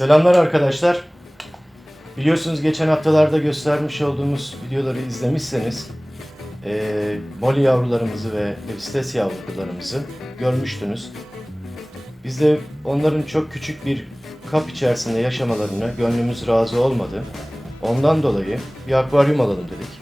Selamlar arkadaşlar. Biliyorsunuz geçen haftalarda göstermiş olduğumuz videoları izlemişseniz eee Molly yavrularımızı ve Lepistes yavrularımızı görmüştünüz. Biz de onların çok küçük bir kap içerisinde yaşamalarına gönlümüz razı olmadı. Ondan dolayı bir akvaryum alalım dedik.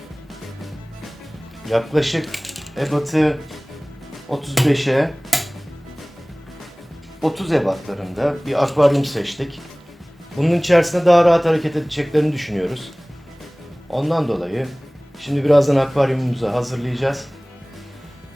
Yaklaşık ebatı 35'e 30 ebatlarında bir akvaryum seçtik. Bunun içerisinde daha rahat hareket edeceklerini düşünüyoruz. Ondan dolayı şimdi birazdan akvaryumumuzu hazırlayacağız.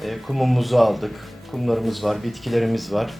E, kumumuzu aldık. Kumlarımız var, bitkilerimiz var.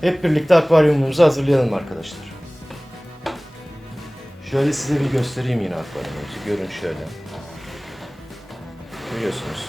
Hep birlikte akvaryumumuzu hazırlayalım arkadaşlar. Şöyle size bir göstereyim yine akvaryumumuzu. Görün şöyle. Görüyorsunuz.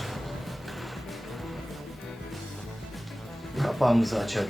Kapağımızı açalım.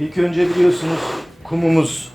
İlk önce biliyorsunuz kumumuz,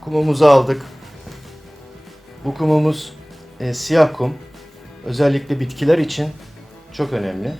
kumumuzu aldık. Bu kumumuz e, siyah kum. Özellikle bitkiler için çok önemli.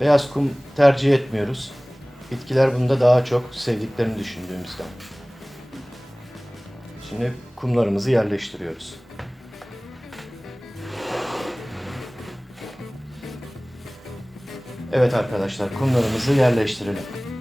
Beyaz kum tercih etmiyoruz. Bitkiler bunda daha çok sevdiklerini düşündüğümüzden. Şimdi kumlarımızı yerleştiriyoruz. Evet arkadaşlar kumlarımızı yerleştirelim.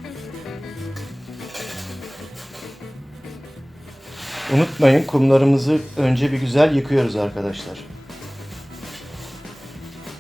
Unutmayın kumlarımızı önce bir güzel yıkıyoruz arkadaşlar.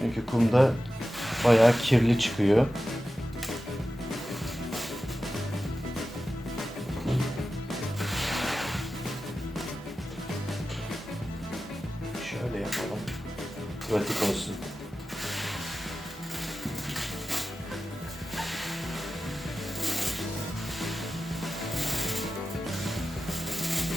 Çünkü kumda bayağı kirli çıkıyor. Şöyle yapalım. Pratik olsun.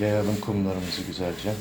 Yayalım kumlarımızı güzelce.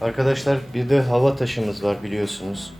Arkadaşlar bir de hava taşımız var biliyorsunuz.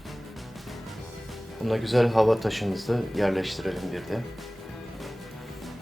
Buna güzel hava taşımızı yerleştirelim bir de.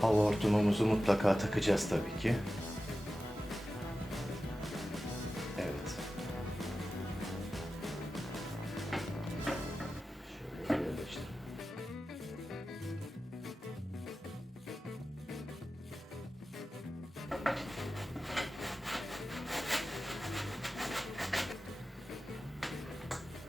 Hava hortumumuzu mutlaka takacağız tabii ki.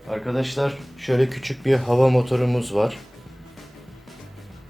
Arkadaşlar şöyle küçük bir hava motorumuz var.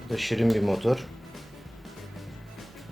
Bu da şirin bir motor.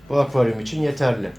Bu akvaryum için yeterli.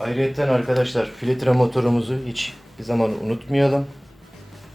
Ayrıca arkadaşlar filtre motorumuzu hiç bir zaman unutmayalım.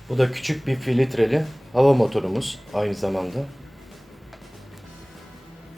Bu da küçük bir filtreli hava motorumuz aynı zamanda.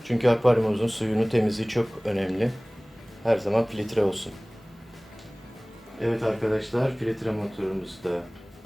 Çünkü akvaryumumuzun suyunu temizliği çok önemli. Her zaman filtre olsun. Evet arkadaşlar filtre motorumuzu da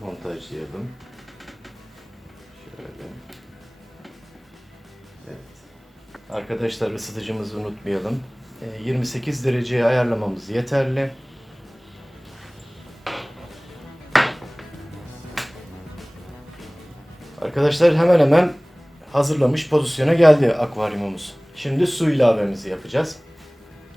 montajlayalım. Şöyle. Evet. Arkadaşlar ısıtıcımızı unutmayalım. Ee, 28 dereceye ayarlamamız yeterli. Arkadaşlar hemen hemen hazırlamış pozisyona geldi akvaryumumuz. Şimdi su ilavemizi yapacağız.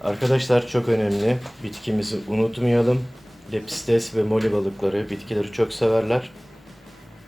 Arkadaşlar çok önemli. Bitkimizi unutmayalım. Lepistes ve moli balıkları bitkileri çok severler.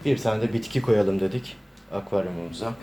Bir tane de bitki koyalım dedik akvaryumumuza.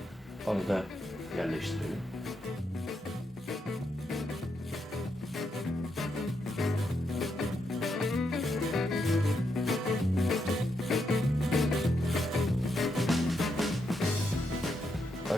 Onu da yerleştirelim.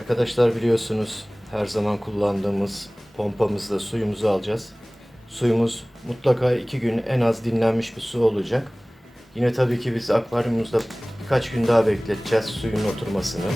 Arkadaşlar biliyorsunuz her zaman kullandığımız pompamızda suyumuzu alacağız. Suyumuz mutlaka iki gün en az dinlenmiş bir su olacak. Yine tabii ki biz akvaryumumuzda birkaç gün daha bekleteceğiz suyun oturmasını.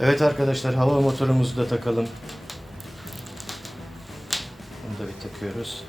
Evet arkadaşlar hava motorumuzu da takalım. Bunu da bir takıyoruz.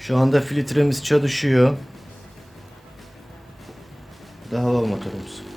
Şu anda filtremiz çalışıyor. Bu da hava motorumuz.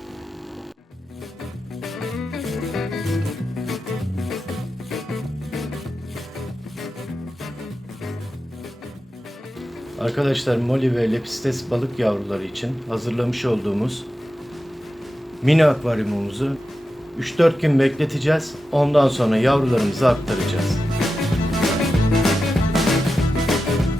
Arkadaşlar Molly ve Lepistes balık yavruları için hazırlamış olduğumuz mini akvaryumumuzu 3-4 gün bekleteceğiz. Ondan sonra yavrularımızı aktaracağız.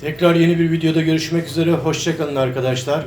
Tekrar yeni bir videoda görüşmek üzere. Hoşçakalın arkadaşlar.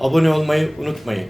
Abone olmayı unutmayın.